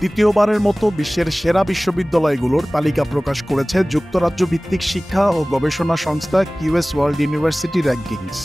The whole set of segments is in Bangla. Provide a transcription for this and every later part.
দ্বিতীয়বারের মতো বিশ্বের সেরা বিশ্ববিদ্যালয়গুলোর তালিকা প্রকাশ করেছে যুক্তরাজ্য ভিত্তিক শিক্ষা ও গবেষণা সংস্থা কিউএস ওয়ার্ল্ড ইউনিভার্সিটি র্যাঙ্কিংস।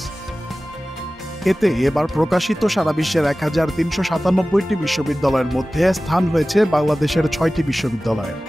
এতে এবার প্রকাশিত সারা বিশ্বের এক হাজার তিনশো সাতানব্বইটি বিশ্ববিদ্যালয়ের মধ্যে স্থান হয়েছে বাংলাদেশের ছয়টি বিশ্ববিদ্যালয়ের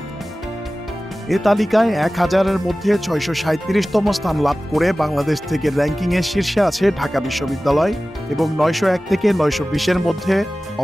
এ তালিকায় এক হাজারের মধ্যে ছয়শো সাঁত্রিশতম স্থান লাভ করে বাংলাদেশ থেকে র্যাঙ্কিংয়ে শীর্ষে আছে ঢাকা বিশ্ববিদ্যালয় এবং নয়শো এক থেকে নয়শো বিশের মধ্যে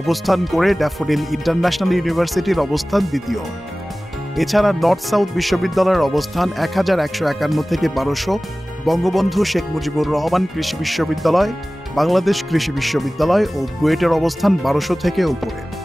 অবস্থান করে ড্যাফোডিল ইন্টারন্যাশনাল ইউনিভার্সিটির অবস্থান দ্বিতীয়। এছাড়া নর্থ সাউথ বিশ্ববিদ্যালয়ের অবস্থান এক হাজার একশো একান্ন থেকে বারোশো। বঙ্গবন্ধু শেখ মুজিবুর রহমান কৃষি বিশ্ববিদ্যালয়, বাংলাদেশ কৃষি বিশ্ববিদ্যালয় ও বুয়েটের অবস্থান বারোশো থেকে উপরে।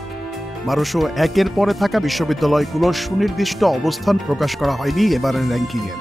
বারোশো একের পরে থাকা বিশ্ববিদ্যালয়গুলোর সুনির্দিষ্ট অবস্থান প্রকাশ করা হয়নি এবারের র্যাঙ্কিংয়ে।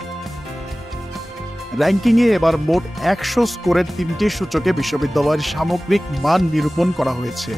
র্যাঙ্কিংয়ে এবার মোট একশো স্কোরের তিনটি সূচকে বিশ্ববিদ্যালয়ের সামগ্রিক মান নিরূপণ করা হয়েছে।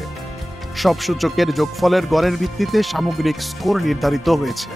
সব সূচকের যোগফলের গড়ের ভিত্তিতে সামগ্রিক স্কোর নির্ধারিত হয়েছে।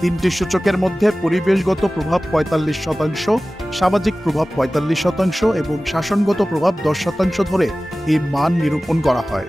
তিনটি সূচকের মধ্যে পরিবেশগত প্রভাব পঁয়তাল্লিশ শতাংশ, সামাজিক প্রভাব পঁয়তাল্লিশ শতাংশ এবং শাসনগত প্রভাব দশ শতাংশ ধরে এই মান নিরূপণ করা হয়।